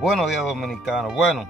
Buenos días dominicanos. Bueno,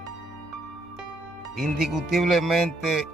indiscutiblemente,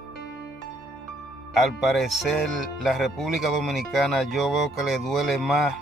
al parecer, la República Dominicana yo veo que le duele más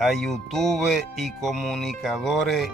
a YouTube y comunicadores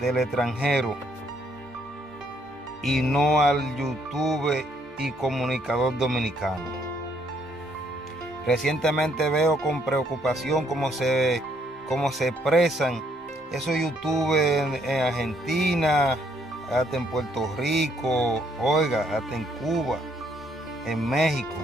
del extranjero y no al YouTube y comunicador dominicano. Recientemente veo con preocupación cómo se, cómo se expresan esos youtubers en, Argentina, hasta en Puerto Rico, oiga, hasta en Cuba, en México,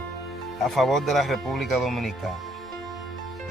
a favor de la República Dominicana.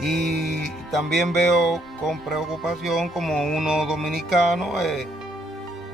Y también veo con preocupación como unos dominicanos eh,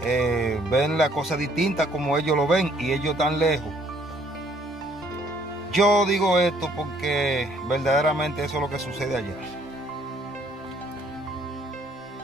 eh, ven la cosa distinta como ellos lo ven y ellos tan lejos. Yo digo esto porque verdaderamente eso es lo que sucede allá.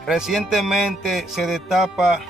Recientemente se destapa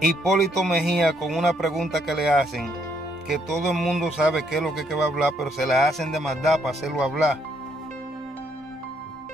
Hipólito Mejía con una pregunta que le hacen, que todo el mundo sabe qué es lo que, va a hablar, pero se la hacen de maldad para hacerlo hablar.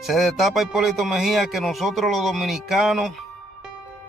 Se destapa Hipólito Mejía que nosotros los dominicanos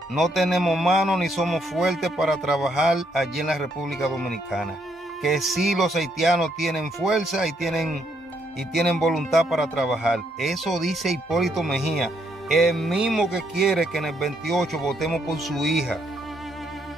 no tenemos manos ni somos fuertes para trabajar allí en la República Dominicana. Que sí los haitianos tienen fuerza y tienen y tienen voluntad para trabajar. Eso dice Hipólito Mejía, el mismo que quiere que en el 28 votemos por su hija,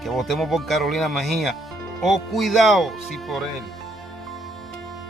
que votemos por Carolina Mejía, o cuidado si por él.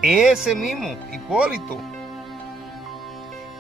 Ese mismo, Hipólito,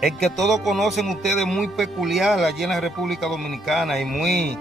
el que todos conocen ustedes muy peculiar allí en la República Dominicana y muy,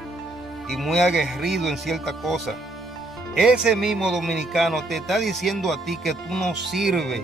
y muy aguerrido en ciertas cosas. Ese mismo dominicano te está diciendo a ti que tú no sirves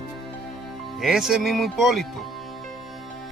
ese mismo Hipólito,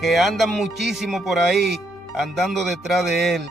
que anda muchísimo por ahí, andando detrás de él,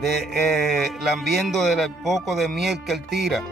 de, eh, lambiendo del poco de miel que él tira.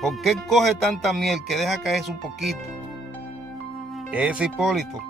¿Por qué coge tanta miel que deja caer un poquito? Ese Hipólito.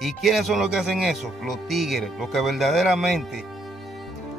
¿Y quiénes son los que hacen eso? Los tigres, los que verdaderamente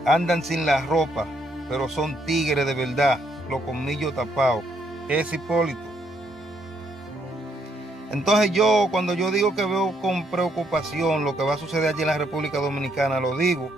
andan sin la ropa, pero son tigres de verdad, los colmillos tapados. Ese Hipólito. Entonces yo, cuando yo digo que veo con preocupación lo que va a suceder allí en la República Dominicana, lo digo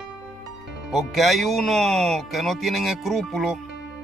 porque hay unos que no tienen escrúpulos,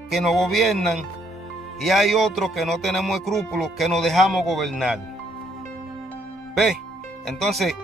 que no gobiernan, y hay otros que no tenemos escrúpulos, que nos dejamos gobernar. ¿Ve? Entonces,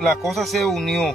la cosa se unió,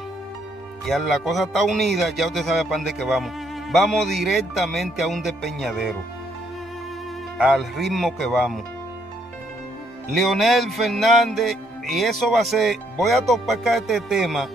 y la cosa está unida, ya usted sabe para dónde que vamos. Vamos directamente a un despeñadero, al ritmo que vamos. Leonel Fernández, y eso va a ser, voy a tocar este tema,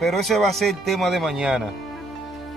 pero ese va a ser el tema de mañana,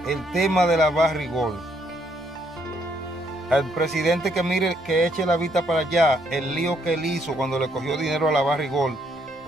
el tema de la barrigol. Al presidente que mire, que eche la vista para allá, el lío que él hizo cuando le cogió dinero a la barrigol,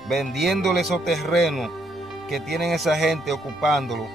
vendiéndole esos terrenos que tienen esa gente ocupándolo,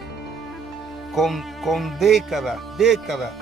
con, con décadas, décadas,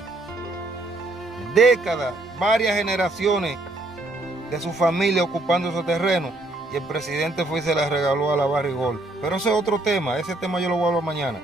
décadas, varias generaciones de su familia ocupando esos terrenos y el presidente fue y se la regaló a la Barrigol. Pero ese es otro tema, ese tema yo lo voy a hablar mañana.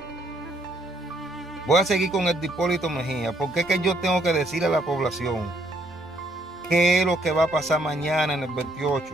Voy a seguir con el Dipólito Mejía, porque es que yo tengo que decir a la población qué es lo que va a pasar mañana en el 28.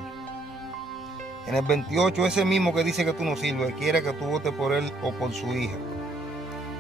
En el 28, ese mismo que dice que tú no sirves, quiere que tú votes por él o por su hija.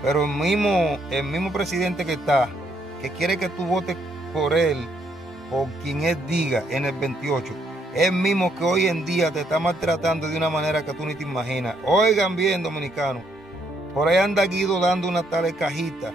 Pero el mismo, el mismo presidente que está, que quiere que tú votes por él o quien él diga en el 28, es mismo que hoy en día te está maltratando de una manera que tú ni te imaginas. Oigan bien, dominicanos, por ahí anda Guido dando una tal cajita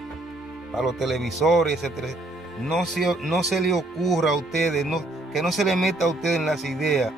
a los televisores, etc. No se, no se le ocurra a ustedes, que no se le meta a ustedes en las ideas.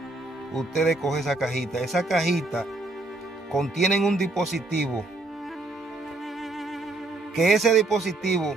Ustedes cogen esa cajita. Esa cajita contiene un dispositivo. Que ese dispositivo,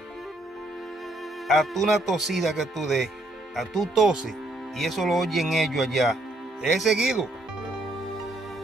a una tosida que tú des, a tu tose y eso lo oyen ellos allá. Ese Guido.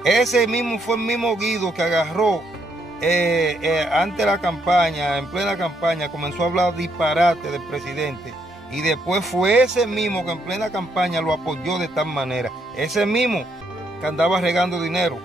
Ese mismo fue el mismo Guido que agarró eh, eh, ante la campaña, en plena campaña, comenzó a hablar disparate del presidente. Y después fue ese mismo que en plena campaña lo apoyó de tal manera. Ese mismo que andaba regando dinero.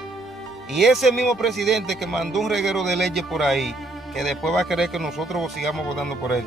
Y ese mismo presidente que mandó un reguero de leyes por ahí, que después va a querer que nosotros sigamos votando por él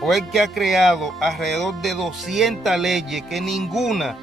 fue el que ha creado alrededor de 200 leyes que ninguna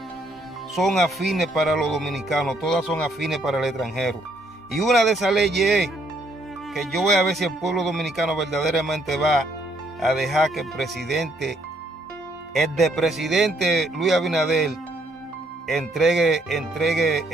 son afines para los dominicanos, todas son afines para el extranjero. Y una de esas leyes es que yo voy a ver si el pueblo dominicano verdaderamente va a dejar que el presidente, el de presidente Luis Abinader, entregue, entregue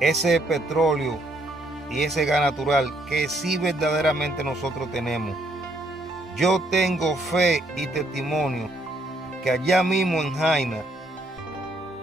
ese petróleo y ese gas natural que sí verdaderamente nosotros tenemos. Yo tengo fe y testimonio que allá mismo en Jaina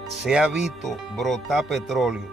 se ha visto brotar petróleo.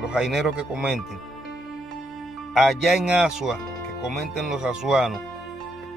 Los jaineros que comenten. Allá en Asua, que comenten los azuanos.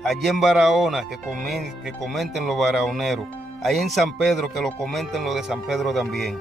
Allá en Barahona, que, comenten, que comenten los barahoneros. Allá en San Pedro, que lo comenten los de San Pedro también.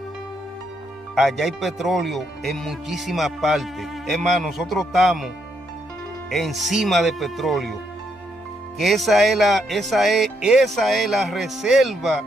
Allá hay petróleo en muchísimas partes. Es más, nosotros estamos encima de petróleo. Que esa es la, esa es, esa es la reserva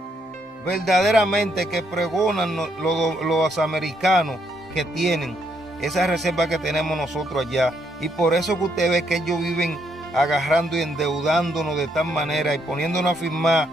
verdaderamente que pregonan los, los americanos que tienen. Esa reserva que tenemos nosotros allá. Y por eso que usted ve que ellos viven agarrando y endeudándonos de tal manera y poniéndonos a firmar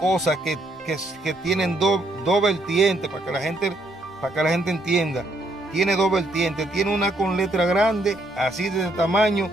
cosas que, que, que tienen dos dos vertientes para que la gente para que la gente entienda, tiene dos vertientes. Tiene una con letra grande, así de tamaño,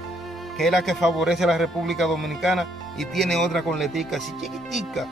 que es la que favorece a la República Dominicana, y tiene otra con letica así chiquitica,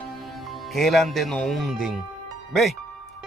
que es la de no hunden. ¿Ve?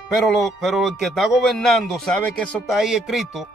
Pero, lo, pero el que está gobernando sabe que eso está ahí escrito.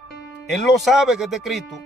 Él lo sabe que está escrito.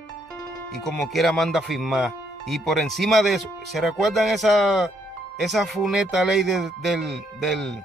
Y como quiera manda a firmar. Y por encima de eso, ¿se recuerdan esa, esa funeta ley del, del,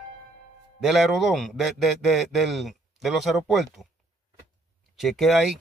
del aerodón, de, de, del, de los aeropuertos. Chequea ahí.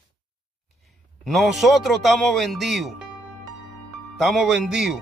Nosotros estamos vendidos. Estamos vendidos.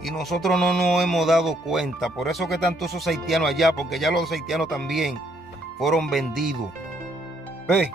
Y nosotros no nos hemos dado cuenta. Por eso que todos esos haitianos allá. Porque ya los haitianos también fueron vendidos. ¿Ve?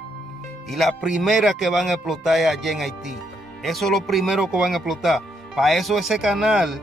Y la primera que van a explotar es allá en Haití. Eso es lo primero que van a explotar. Para eso ese canal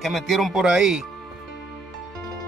que metieron por ahí.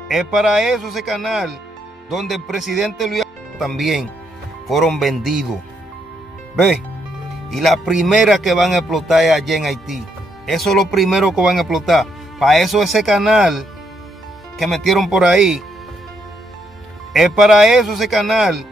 Es para eso ese canal donde el presidente Luis también fueron vendidos. Ve, y la primera que van a explotar es allá en Haití. Eso es lo primero que van a explotar. Para eso ese canal que metieron por ahí, es para eso ese canal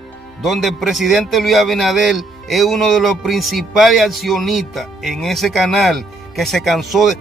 donde el presidente Luis Abinader es uno de los principales accionistas en ese canal que se cansó de...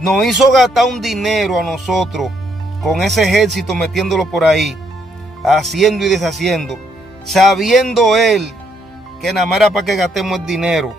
Nos hizo gastar un dinero a nosotros con ese ejército metiéndolo por ahí, haciendo y deshaciendo sabiendo él que nada más era para que gastemos el dinero,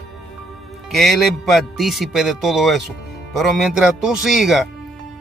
que él es partícipe de todo eso. Pero mientras tú sigas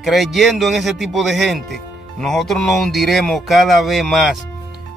creyendo en ese tipo de gente, nosotros nos hundiremos cada vez más.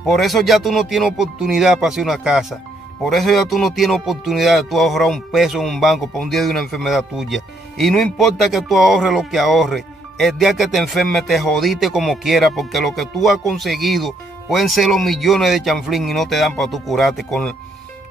Por eso ya tú no tienes oportunidad para hacer una casa. Por eso ya tú no tienes oportunidad de tú ahorrar un peso en un banco para un día de una enfermedad tuya. Y no importa que tú ahorres lo que ahorres. El día que te enfermes te jodiste como quieras porque lo que tú has conseguido Pueden ser los millones de chanflín y no te dan para tú curarte con,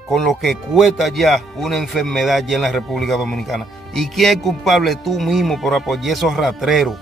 con lo que cuesta ya una enfermedad ya en la República Dominicana. ¿Y quién es culpable? Tú mismo por apoyar esos ratreros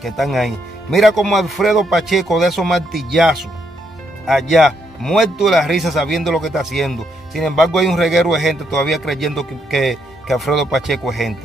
que están ahí. Mira como Alfredo Pacheco de esos martillazos allá, muerto de la risa sabiendo lo que está haciendo. Sin embargo, hay un reguero de gente todavía creyendo que, Alfredo Pacheco es gente.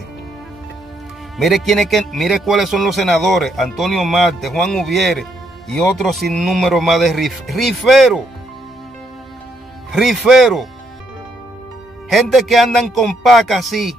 Mire, quién es mire cuáles son los senadores. Antonio Marte, Juan Ubiere, y otros sin número más de rif rifero. Rifero. Gente que andan con paca así.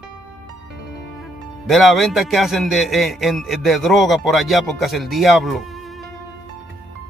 De la venta que hacen de, de droga por allá porque hace el diablo.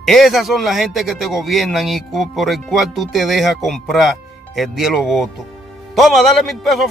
Esas son las gente que te gobiernan y por el cual tú te dejas comprar el los votos. Toma, dale mil pesos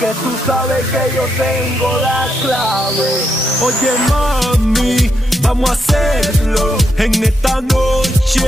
porque tú sabes que yo tengo la clave. Oye mami, vamos a hacerlo en esta noche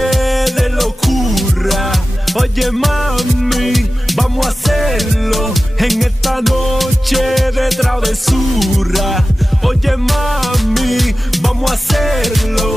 de locura. Oye mami, vamos a hacerlo en esta noche de travesura. Oye mami, vamos a hacerlo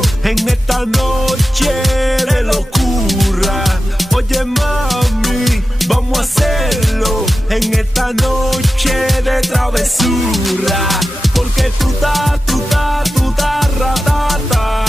de travesura, porque tú ta, tú ta, tú ta, ratata,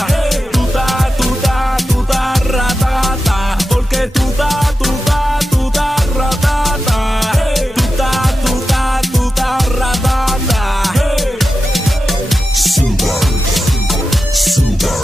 tú ta, tú ta, tú ta, ratata, porque tú ta, tú ta, tú ta, ratata, tú ta, tú ta, tú ta, ratata. Sugar, sugar,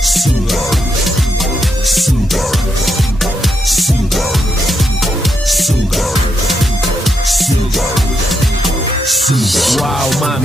sugar, sugar, sugar.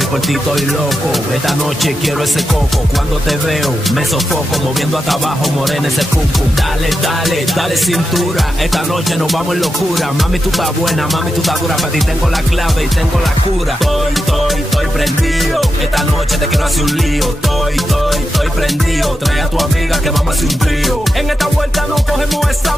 Por ti estoy loco. Esta noche quiero ese coco. Cuando te veo, me sofoco. Moviendo hasta abajo, morena ese pum pum. Dale, dale, dale cintura. Esta noche nos vamos en locura. Mami, tú estás buena, mami, tú estás dura. Para ti tengo la clave y tengo la cura. Estoy, estoy, estoy prendido. Esta noche te quiero hacer un lío. Estoy, estoy, estoy prendido. Trae a tu amiga que vamos a hacer un trío. En esta vuelta no cogemos esa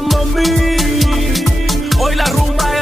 mami. Hoy la rumba es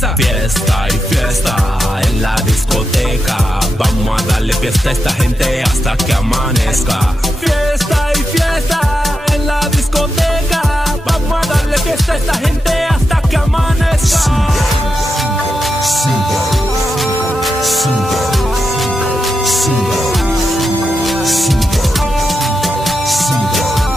Fiesta y fiesta en la discoteca. Vamos a darle fiesta a esta gente hasta que amanezca. Fiesta y fiesta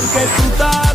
Porque tú estás,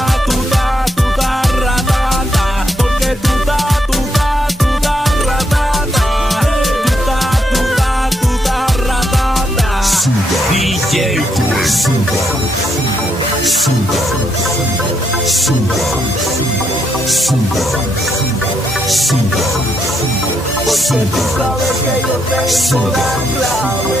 Porque tú sabes que yo tengo la clave.